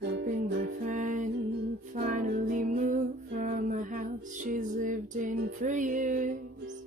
Helping my friend finally move from a house she's lived in for years.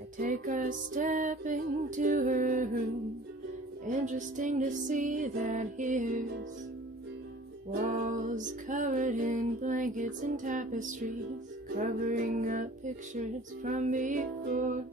I take a step into her room. Interesting to see that here's walls covered in blankets and tapestries, covering up pictures from before.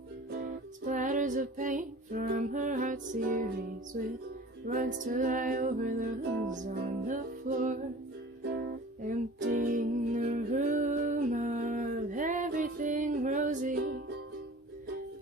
Splatters of paint from her art series with rugs to lie over those on the floor. Emptying the room of everything rosy.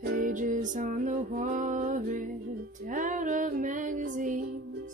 Pages on the wall ripped out of magazines.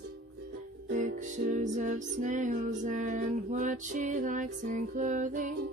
Pictures of snails and what she likes in clothing.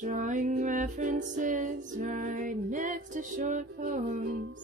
Drawing references right next to short poems.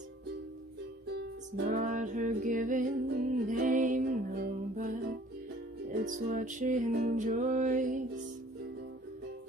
It's not her given name, no, but it's what she enjoys.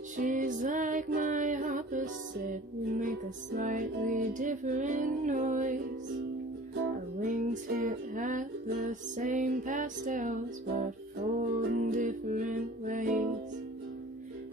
She's like my opposite, we make a slightly different noise. Our wings hit at the same pastels, but fold in different ways.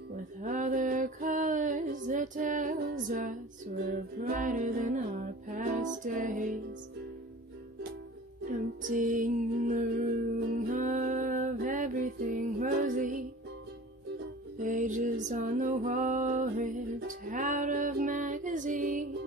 With other colors that tells us we're brighter than our past days. Emptying the room of everything rosy. Pages on the wall ripped out of magazines.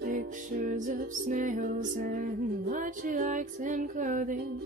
Pictures of snails and what she likes in clothing.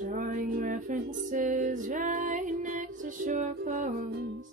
Drawing references right next to short poems.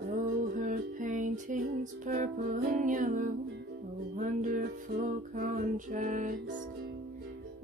Oh, her paintings, purple and yellow, wonderful contrast.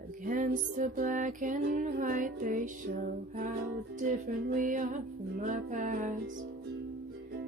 Against the black and white, they show how different we are from our past.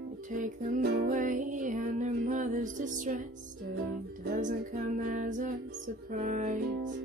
We take them away, and her mother's distressed. It doesn't come as a surprise.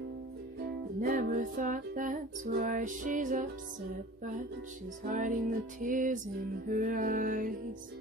I never thought that's why she's upset, but she's hiding the tears in her eyes.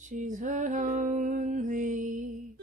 She's her only,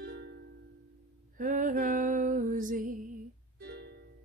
her Rosie.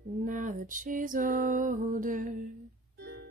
Now that she's older,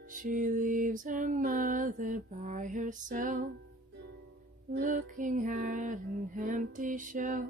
she leaves her mother by herself, looking at an empty shelf.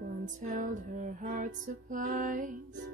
Once held her heart supplies,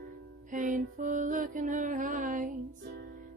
painful look in her eyes,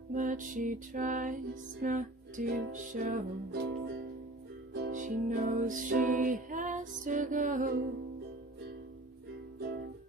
but she tries not to show. She knows she has to go,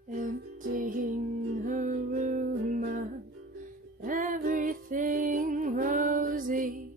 emptying her room of everything rosy.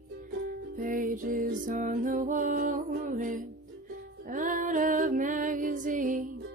Pages on the wall ripped out of magazines.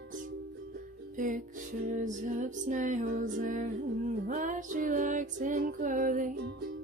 Pictures of snails and what she likes in clothing.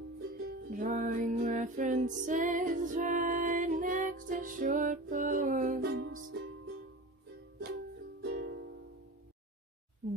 Drawing references right next to short poems.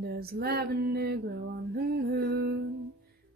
Does lavender grow on the moon?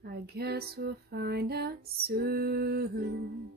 I guess we'll find out soon.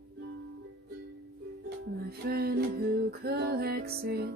My friend who collects it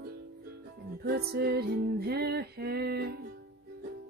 and puts it in her hair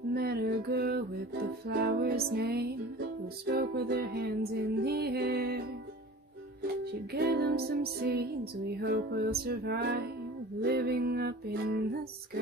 met a girl with the flower's name who spoke with her hands in the air. She gave them some seeds we hope will survive, living up in the sky.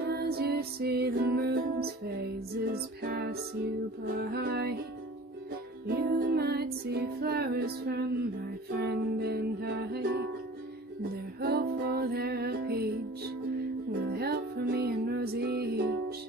As you see the moon's phases pass you by, you might see flowers from my friend and I. They're hopeful, they're a peach, with help from me and Rosie each.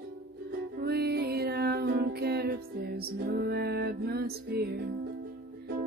We don't care if there's no atmosphere,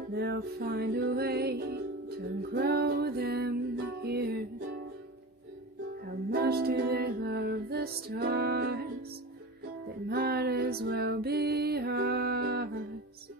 they'll find a way to grow them here. How much do they love the stars? They might as well be ours.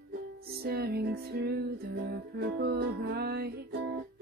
Staring through the purple light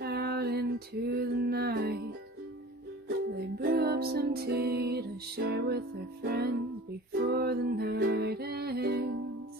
out into the night. They brew up some tea to share with their friends before the night ends.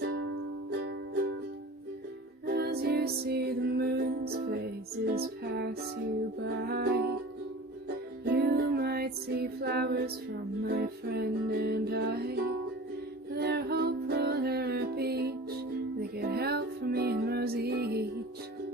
As you see the moon's phases pass you by, you might see flowers from my friend and I. They're hopeful at a beach, they get help from me and Rosie each.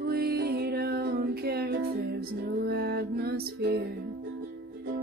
We don't care if there's no atmosphere.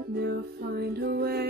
They'll find a way.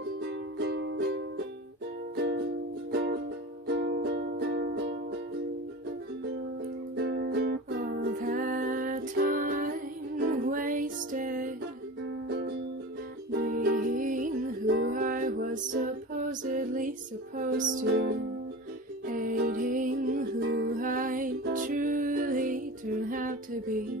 underestimating who I truly turn out to be.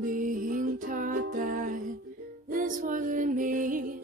Being taught that this wasn't me.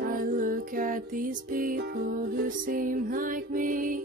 I look at these people who seem like me.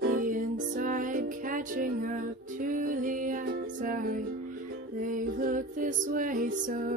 The inside catching up to the outside. They look this way so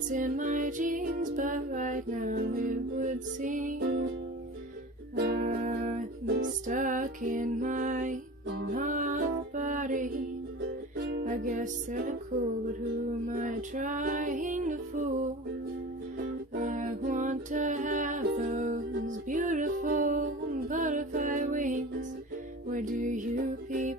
what's in my jeans, but right now it would seem I'm stuck in my body. I guess they're cool.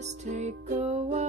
Just take a walk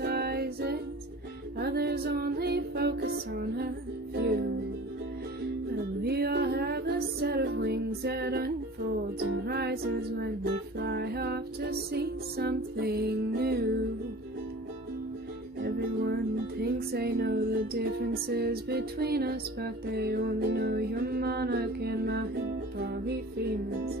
they know the differences between us, but they only know your monarch and my polyphemus.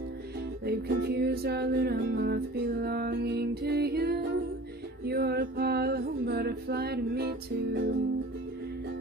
They've confused our luna moth belonging to you. You're Apollo butterfly to me too.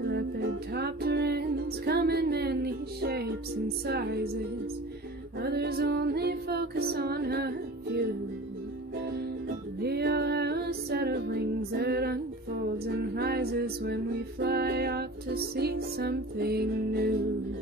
Lepidopterans come in many shapes and sizes. Others only focus on a few. Rises when we fly off to see something new.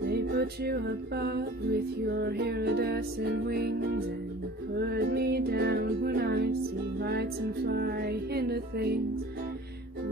They put you above with your iridescent wings and put me down when I see lights and fly into things.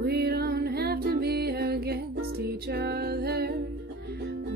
We don't have to be against each other.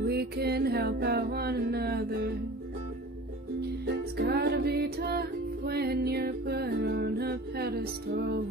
We can help out one another. It's gotta be tough when you're put on a pedestal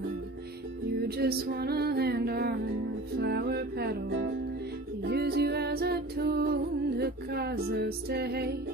you just wanna land on a flower petal. Use you as a tool to cause us to hate,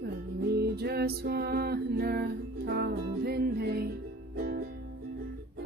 but we just wanna pollinate.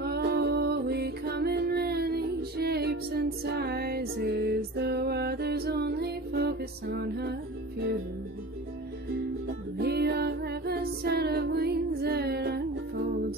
Oh, we come in many shapes and sizes, though others only focus on a few. We have a set of wings that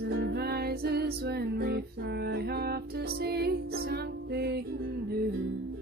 and rises when we fly off to see something new.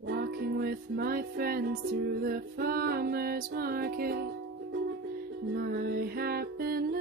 Walking with my friends through the farmer's market, and I happen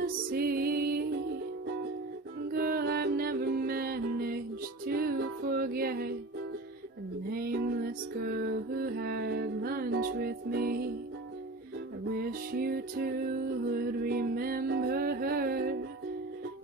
forget, a nameless girl who had lunch with me. I wish you two would remember her.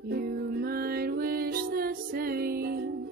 You might wish the same.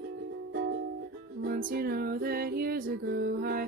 Once you know that years ago I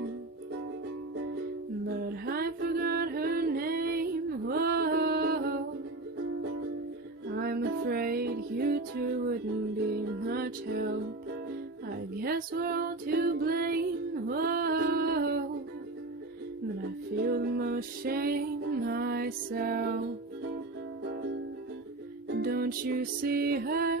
you see her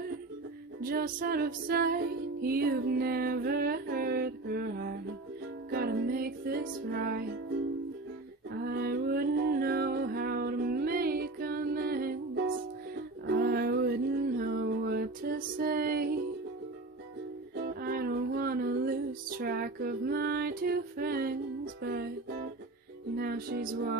just out of sight? You've never heard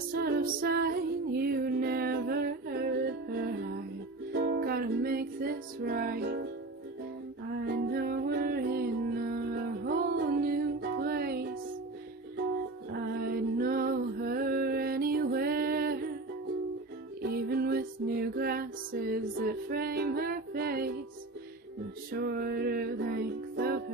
set of sight.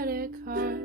credit card.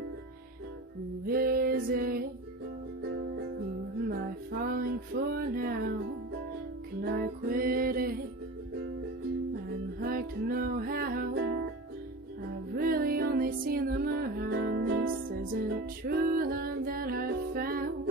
Who is it? Who am I falling for now? Can I quit it? I'd like to know how. I've really only seen them around. This isn't true love that I found.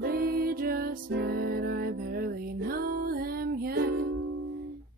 We just met, I barely know them yet.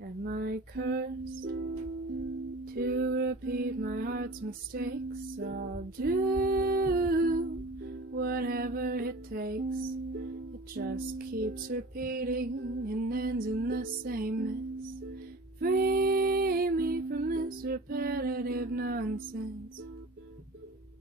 Am I cursed? to repeat my heart's mistakes. I'll do whatever it takes. It just keeps repeating and ends in the same mess. Free me from this repetitive nonsense.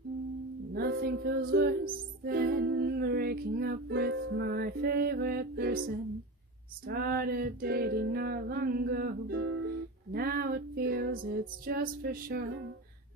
Nothing feels worse than breaking up with my favorite person. Started dating not long ago. Now it feels it's just for show.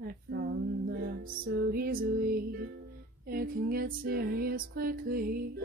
I fall in love so easily. It can get serious quickly.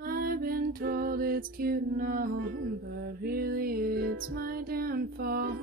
I've been told it's cute and all, but really it's my downfall.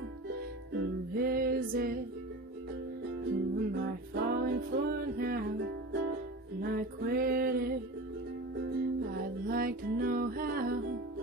Who is it? Who am I falling for now? And I quit it. I'd like to know how.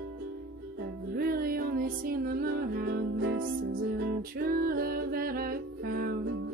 Really only seen them around. This isn't true love that I've found.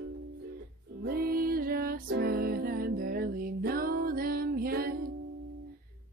We just met, I barely know them yet.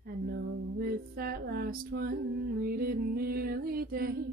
I know with that last one we didn't really date.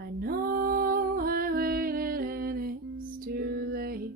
I know I waited and it's too late.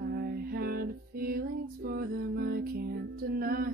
I had feelings for them I can't deny.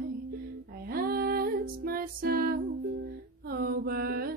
I asked myself, oh, but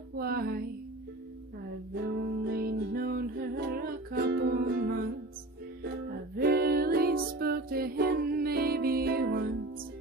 to him maybe once.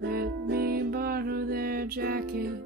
Let me borrow their jacket.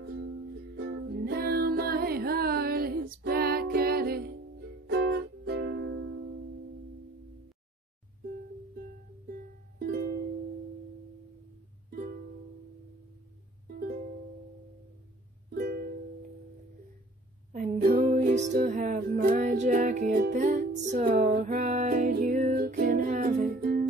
Now my heart is back at it. I know you still have my jacket, that's alright,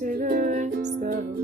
cigarettes, though.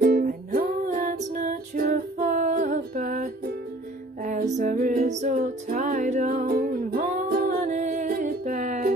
I know that's not your fault, but as a result, I don't want it back.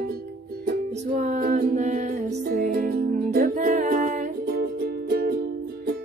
It's one less thing to pack.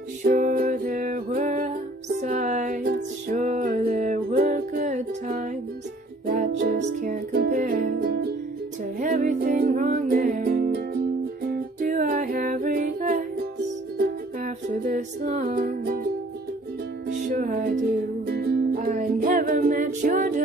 Sure, there were upsides, sure, there were good times that just can't compare to everything wrong there. After this long? Sure, I do. I never met your dogs.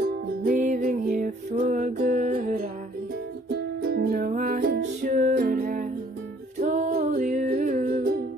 I'm leaving here for good. I know I should have told you,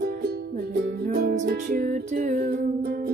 but who knows what you do?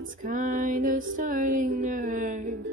It's kinda starting to hurt.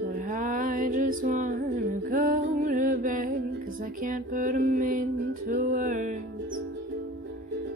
But I just wanna go to bed, cause I can't put them into words.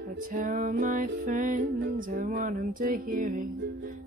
I tell my friends I want them to hear it.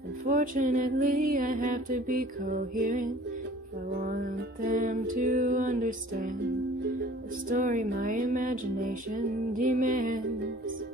Unfortunately, I have to be coherent if I want them to understand the story my imagination demands.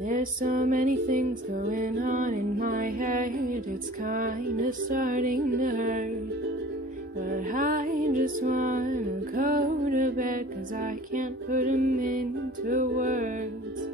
There's so many things going on in my head, it's kinda starting to hurt. But I just wanna go to bed, cause I can't put them into words.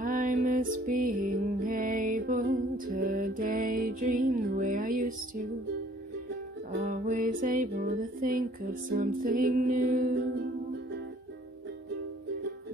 I miss being able to daydream the way I used to. Always able to think of something new.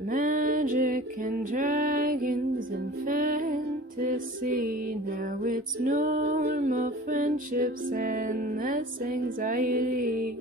Magic and dragons and fantasy. Now it's normal friendships and less anxiety.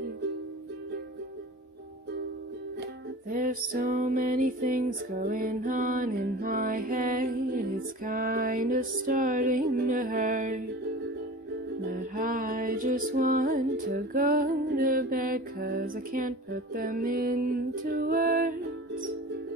There's so many things going on in my head, it's kinda starting to hurt. But I just want to go to bed, cause I can't put them into words.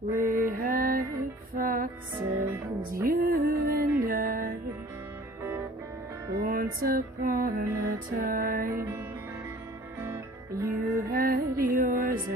We had foxes, you and I, once upon a time. You had yours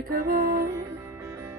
easily breakable,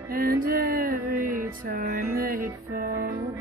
and every time they'd fall,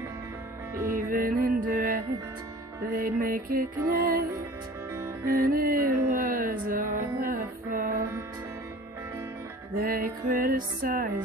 even indirect, they'd make it connect, and it was all our fault. They criticized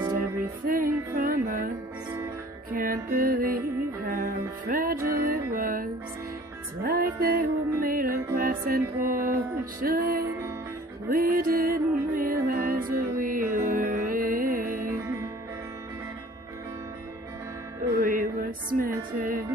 smitten,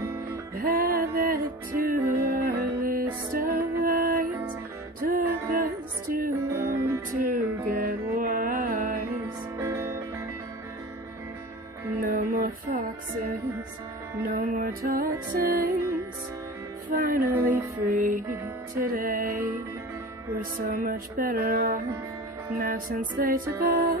since they took off,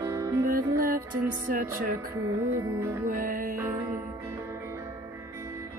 but left in such a cruel way.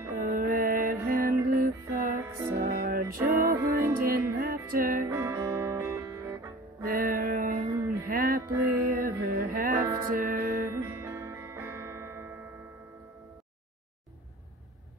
A red and blue fox are joined in laughter, their own happily ever after.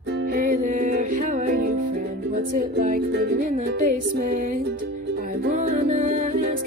Hey there, how are you, friend? What's it like living in the basement? I wanna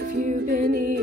if you've been eating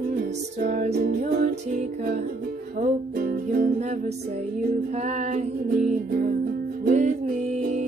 the stars in your teacup, hoping you'll never say you've had enough with me.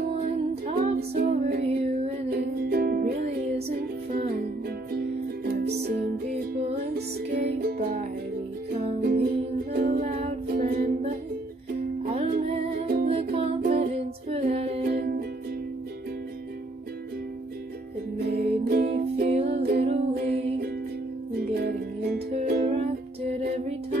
every time.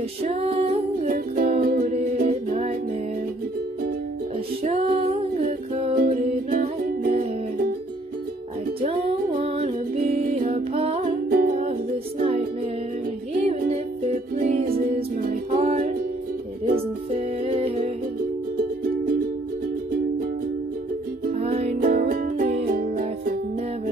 A sugar coated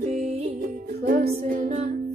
be close enough.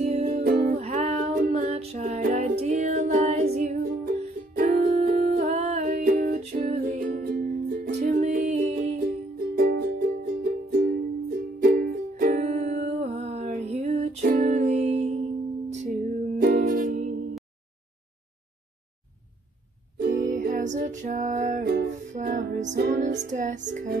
His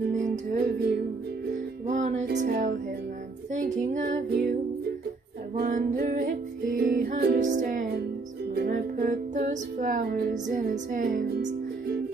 first star come into view. Wanna tell him I'm thinking of you. I wonder if he understands when I put those flowers in his hands,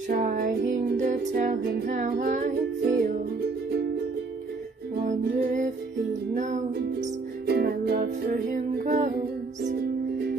trying to tell him how I feel. Wonder if he knows my love for him grows.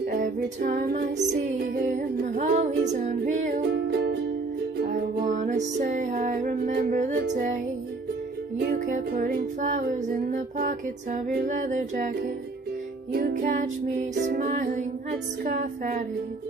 Every time I see him, oh, he's unreal. I wanna say I remember the day you kept putting flowers in the pockets of your leather jacket. You catch me smiling, I'd scoff at it.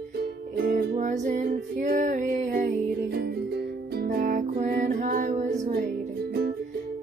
It was infuriating back when I was waiting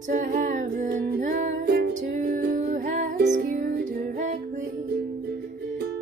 to have the nerve to ask you directly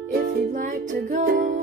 if you'd like to go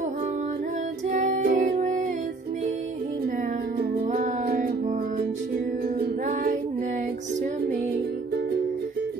next to me.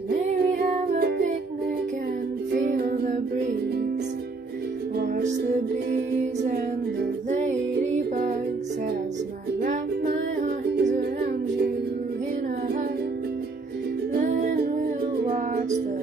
Maybe have a picnic and feel the breeze. Watch the bees and the ladybugs as I wrap my arms around you in a hug. Then we'll watch the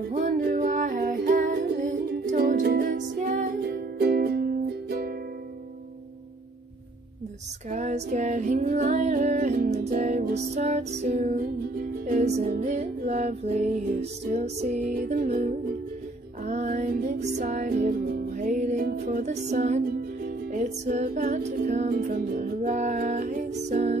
The sky's getting lighter and the day will start soon. Isn't it lovely? You still see the moon. I'm excited, we're waiting for the sun. It's about to come from the horizon.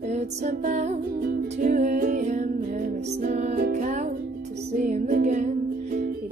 It's about 2 a.m. and I snuck out to see him again.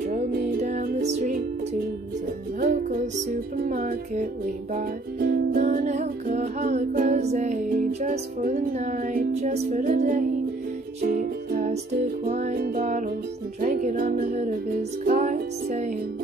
Drove me down the street to the local supermarket. We bought non-alcoholic rosé just for the night, just for today. Cheap plastic wine bottles and drank it on the hood of his car, saying,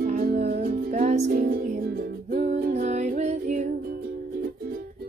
I love basking in the moonlight with you.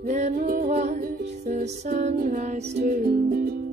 Then we'll watch the sunrise too.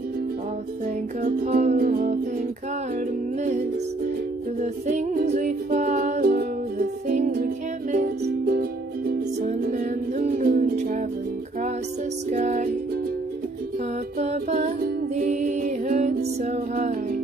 I'll thank Apollo, I'll thank Artemis for the things we follow, the things we can't miss. The sun and the moon traveling across the sky, up above the earth so high.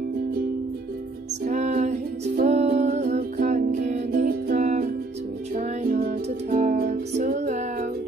Skies full of cotton candy clouds. We try not to talk so loud.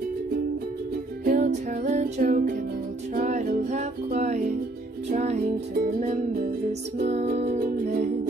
He'll tell a joke and I'll try to laugh quiet, trying to remember this moment.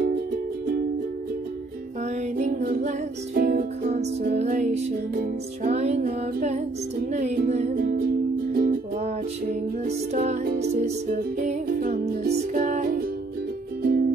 Finding the last few constellations, trying our best to name them. Watching the stars disappear from the sky.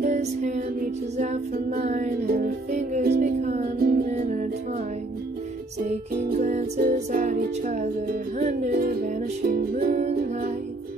His hand reaches out for mine, and our fingers become intertwined. seeking glances at each other under the vanishing moonlight.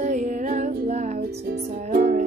Say it out loud since I already